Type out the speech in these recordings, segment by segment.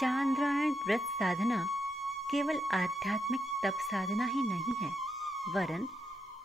चांद्रायण व्रत साधना केवल आध्यात्मिक तप साधना ही नहीं है, वरन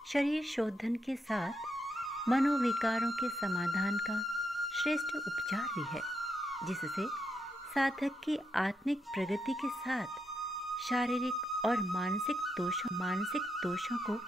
शरीर शोधन के साथ मनोविकारों के समाधान का श्रेष्ठ उपचार भी है, जिससे साधक की आत्मिक प्रगति के साथ शारीरिक और मानसिक दोषों मानसिक दोषों को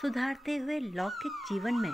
सुधारते हुए लौकिक जीवन में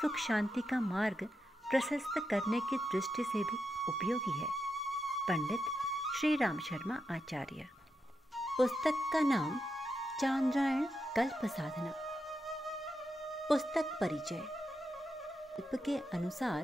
सुख शांति का मार्ग प्रशस्त करने की दृष्टि से भी उपयोगी है। पंडित श्री राम शर्मा आचार्य। पुस्तक का नाम चांद्रायण कल्प साधना पुस्तक परिचय। कल्प के अनुसार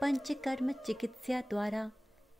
पंचकर्म चिकित्सा द्वारा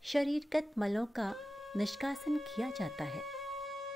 शरीरगत मलों का निष्कासन किया जाता है।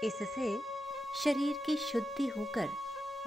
इससे शरीर की शुद्धि होकर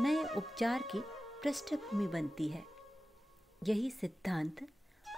नए उपचार की पृष्ठभूमि बनती है। यही सिद्धांत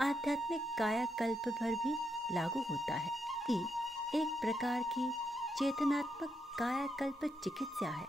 आध्यात्मिक कायाकल्प पर भी लागू होता है कि एक प्रकार की चेतनात्मक कायाकल्प चिकित्सा है।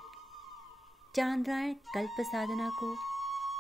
चांद्रायण कल्प साधना को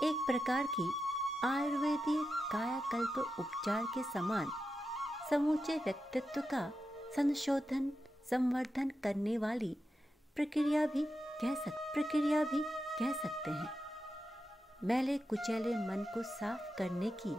एक प्रकार की आयुर्वेदीय कायाकल्प उपचार के समान समूचे व्यक्तित्व का संशोधन, संवर्धन करने वाली प्रक्रिया भी कह सक, प्रक्रिया भी कह सकते हैं। मैले कुचैले मन को साफ़ करने की,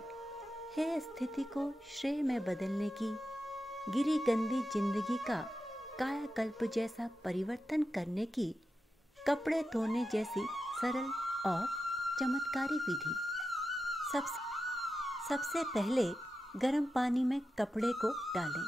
है स्थिति को श्रेय में बदलने की गिरी गंदी ज़िंदगी का कायाकल्प जैसा परिवर्तन करने की, कपड़े धोने जैसी सरल और चमत्कारी विधि। सबसे सबसे पहले गर्म पानी में कपड़े को डालें,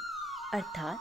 अर्थात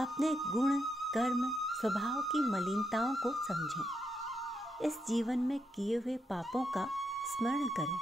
अपने गुण, कर्म, स्वभाव की मलिनताओं को समझें। इस जीवन में किए हुए पापों का स्मरण करें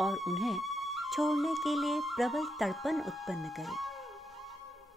और उन्हें छोड़ने के लिए प्रबल तड़पन उत्पन्न करें।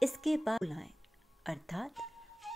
इसके बाद बुलाएँ। अर्थात,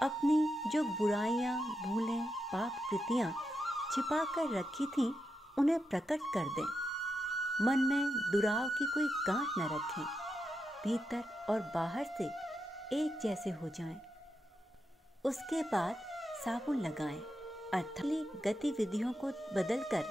अपनी जो बुराइयाँ, भूलें, पाप कृतियाँ छिपा कर रखी थी, उन्हें प्रकट कर दें। मन में दुराव की कोई गांठ न रखें। भीतर और बाहर से एक जैसे हो जाएँ। उसके बाद साबुन लगाएँ। अर्थात गतिविधियों को बदलकर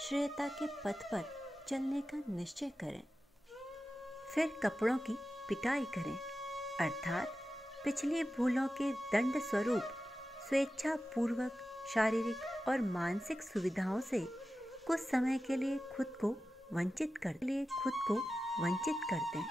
श्रेयता के पथ पर चलने का निश्चय करें। फिर कपड़ों की पिटाई करें। अर्थात पिछली भूलों के दंड स्वरूप स्वेच्छा पूर्वक शारीरिक और मानसिक सुविधाओं से कुछ समय के लिए खुद को वंचित कर लिए खुद को वंचित कर दें।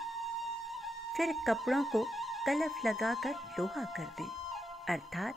फिर कपड़ों को कलफ लगाकर लोहा कर दें। अर्थात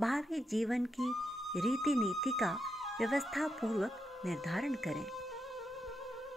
भावी जीवन की रीति नीति का व्यवस्था पूर्वक निर्धारण करें।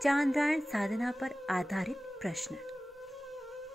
चांद्रायण साधना पर आधारित प्रश्न।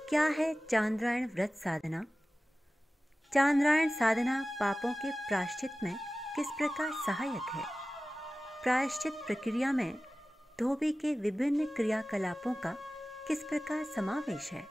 क्या है चांद्रायण व्रत साधना? चांद्रायण साधना पापों के प्रायश्चित में किस प्रकार सहायक है? प्रायश्चित प्रक्रिया में धोबी के विभिन्न क्रियाकलापों का किस प्रकार समावेश है?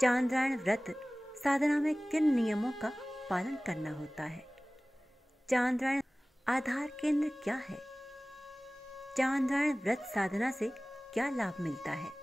चांद्रायण व्रत साधना में किन नियमों का पालन करना होता है? चांद्रायण आधार केंद्र क्या है? चांद्रायण व्रत साधना से क्या लाभ मिलता है?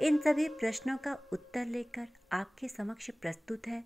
इन सभी प्रश्नों का उत्तर लेकर आपके समक्ष प्रस्तुत है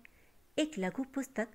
एक लघु पुस्तक,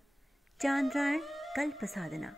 चांद्रायण कल्प साधना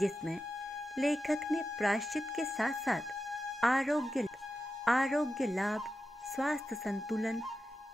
जिसमें लेखक ने प्रायश्चित के साथ साथ आरोग्य आरोग्य लाभ, स्वास्थ्य संतुलन,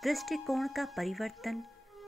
दृष्टिकोण का परिवर्तन,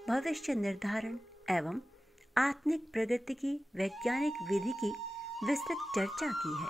भविष्य निर्धारण एवं आत्मिक प्रगति की वैज्ञानिक विधि की विस्तृत चर्चा की है।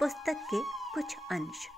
पुस्तक के कुछ अंश।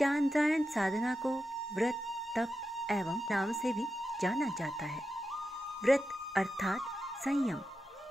चांद्रायण साधना को व्रत, तप एवं नाम से भी जाना जाता है। व्रत अर्थात संयम,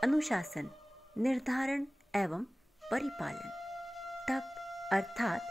अनुशासन, निर्धारण एवं परिपालन। तप अर्थात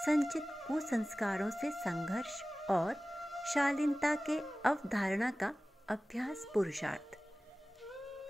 संचित कुसंस्कारों से संघर्ष और शालीनता के अवधारणा का अभ्यास पुरुषार्थ।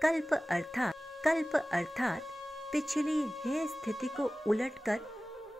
कल्प अर्थात कल्प अर्थात पिछली है स्थिति को उलटकर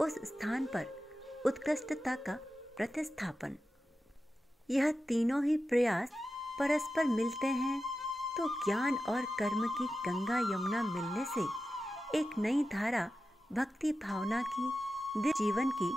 उस स्थान पर उत्कृष्टता का प्रतिस्थापन। यह तीनों ही प्रयास परस्पर मिलते हैं तो ज्ञान और कर्म की गंगा यमुना मिलने से एक नई धारा भक्ति भावना की जीवन की,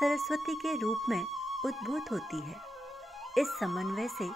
सरस्वती के रूप में उद्भूत होती है। इस समन्वय से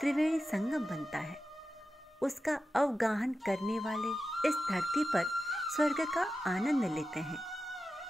त्रिवेणी संगम बनता है। उसका अवगाहन करने वाले इस धरती पर स्वर्ग का आनंद लेते हैं,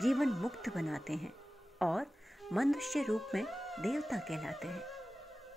जीवन मुक्त बनाते हैं। और मनुष्य रूप में देवता कहलाते हैं।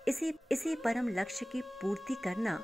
इसी इसी परम लक्ष्य की पूर्ति करना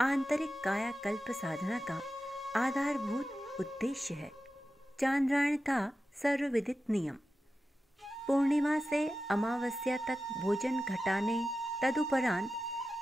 आंतरिक कायाकल्प साधना का आधारभूत उद्देश्य है। चांद्रायण का सर्वविदित नियम। पूर्णिमा से अमावस्या तक भोजन घटाने तदुपरांत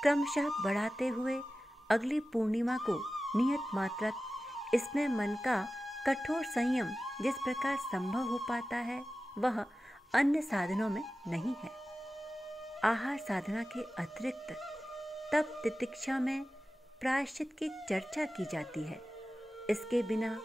क्रमशः बढ़ाते हुए अगली पूर्णिमा को नियत मात्रा इसमें मन का कठोर संयम जिस प्रकार संभव हो पाता है, वह अन्य साधनों में नहीं है। आहार साधना के अतिरिक्त तब तितिक्षा में प्रायश्चित की चर्चा की जाती है। इसके बिना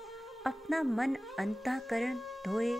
अपना मन अंतकरण धोए,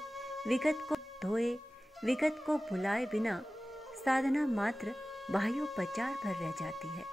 विगत को धोए, विगत को भुलाए बिना साधना मात्र बाह्योपचार भर रह जाती है।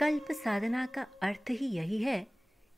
कल्प साधना का अर्थ ही यही है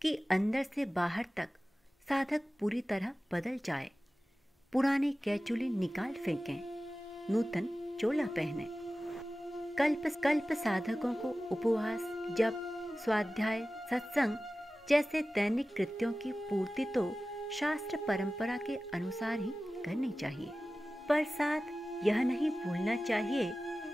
कि अंदर से बाहर तक साधक पूरी तरह बदल जाए। पुराने कैचुली निकाल फेंकें, नूतन चोला पहने। कल्प कल्प साधकों को उपवास जब स्वाध्याय, सत्संग जैसे दैनिक कृत्यों की पूर्ति तो शास्त्र परंपरा के अनुसार ही करनी चाहिए। पर साथ यह नहीं भूलना चाहिए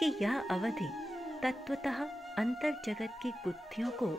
कि यह अवधि तत्वतः अंतर जगत की गुत्थियों को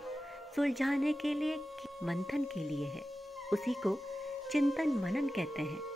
सुलझाने के लिए मंथन के लिए है। उसी को चिंतन मनन कहते हैं।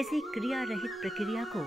इसी क्रिया रहित प्रक्रिया को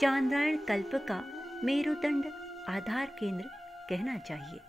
चांद्रायण कल्प का मेरुदंड आधार केंद्र कहना चाहिए।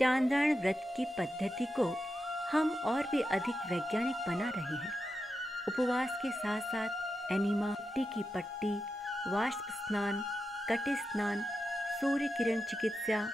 चांद्रायण व्रत की पद्धति को हम और भी अधिक वैज्ञानिक बना रहे हैं। उपवास के साथ साथ एनिमा की पट्टी, वाष्प स्नान, कटि स्नान, सूर्य किरण चिकित्सा,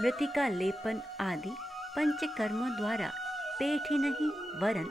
मृतिका लेपन आदि पंचकर्मों द्वारा पेट ही नहीं, वरन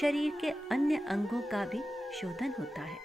शरीर के अन्य अंगों का भी शोधन होता है।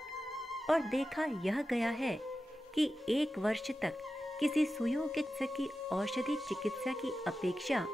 और देखा यह गया है कि एक वर्ष तक किसी सुयोचिकित्सक की औषधि चिकित्सा की अपेक्षा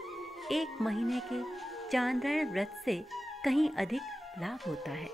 एक महीने के चांद्रायण व्रत से कहीं अधिक लाभ होता है।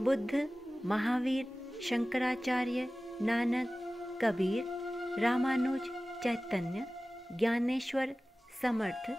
बुद्ध, महावीर, शंकराचार्य, नानक, कबीर, रामानुज, चैतन्य, ज्ञानेश्वर, समर्थ,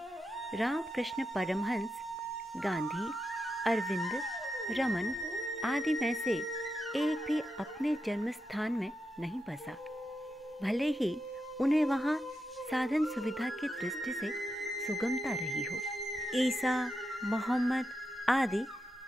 रामकृष्ण परमहंस, गांधी, अरविंद, रमन आदि में से एक भी अपने जन्म स्थान में नहीं बसा। भले ही उन्हें वहाँ साधन सुविधा की दृष्टि से सुगमता रही हो। ईसा, मोहम्मद आदि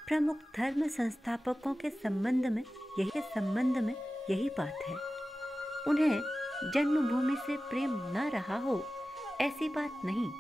प्रमुख धर्म संस्थापकों के संबंध में यही संबंध में यही बात है। उन्हें जन्मभूमि से प्रेम न रहा हो, ऐसी बात नहीं,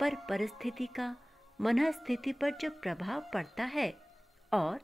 पर परिस्थिति का मन स्थिति पर जो प्रभाव पड़ता है और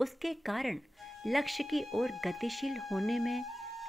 उसके कारण लक्ष्य की ओर गतिशील होने में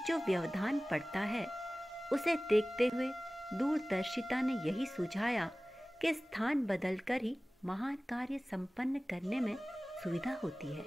जो व्यवधान पड़ता है, उसे देखते हुए दूरदर्शिता ने यही सुझाया कि स्थान बदलकर ही महान कार्य संपन्न करने में सुविधा होती है।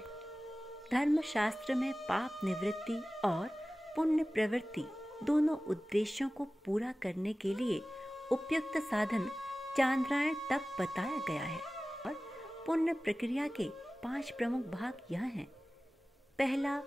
धर्मशास्त्र में पाप निवृत्ति और पुण्य प्रवृत्ति दोनों उद्देश्यों को पूरा करने के लिए उपयुक्त साधन चांद्रायण तप बताया गया है और पुण्य प्रक्रिया के पाँच प्रमुख भाग यह हैं। पहला,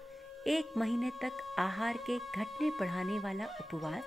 एक महीने तक आहार के घटने बढ़ाने वाला उपवास।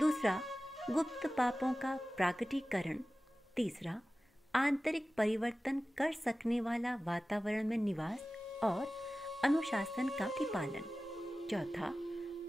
दूसरा, गुप्त पापों का प्राकटीकरण तीसरा, आंतरिक परिवर्तन कर सकने वाला वातावरण में निवास और अनुशासन का पालन। चौथा,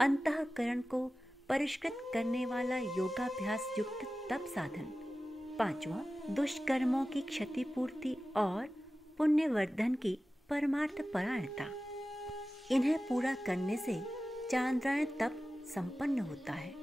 अंतकरण को परिष्कृत करने वाला योगाभ्यास युक्त तप साधन। पांचवा, दुष्कर्मों की क्षतिपूर्ति और पुण्यवर्धन की परमार्थ परायणता। इन्हें पूरा करने से चांद्रायण तप संपन्न होता है।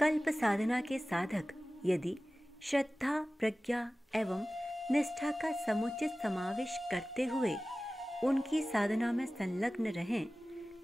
कल्प साधना के साधक यदि श्रद्धा, प्रज्ञा एवं निष्ठा का समुचित समावेश करते हुए उनकी साधना में संलग्न रहें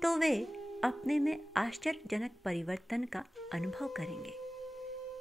तो वे अपने में आश्चर्यजनक परिवर्तन का अनुभव करेंगे।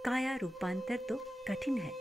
काया रूपांतर तो कठिन है।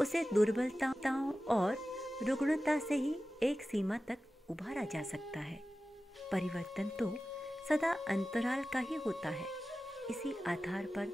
उसे दुर्बलताओं और रुग्णता से ही एक सीमा तक उभारा जा सकता है। परिवर्तन तो सदा अंतराल का ही होता है। इसी आधार पर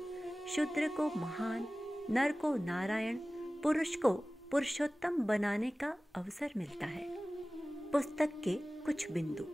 शुद्र को महान, नर को नारायण, पुरुष को पुरुषोत्तम बनाने का अवसर मिलता है। पुस्तक के कुछ बिंदु।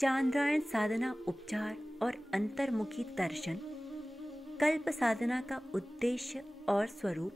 चांद्रायण साधना उपचार और अंतर्मुखी दर्शन। कल्प साधना का उद्देश्य और स्वरूप।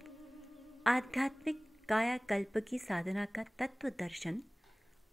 आध्यात्मिक कायाकल्प की साधना का तत्व दर्शन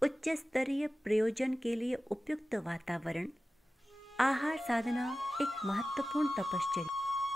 उच्च स्तरीय प्रयोजन के लिए उपयुक्त वातावरण, आहार साधना एक महत्वपूर्ण तपश्चर्या।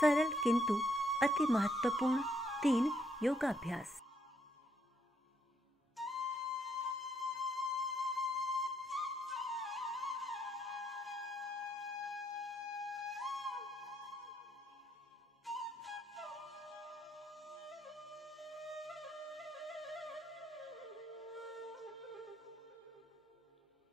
सरल किंतु अति महत्वपूर्ण तीन योगाभ्यास।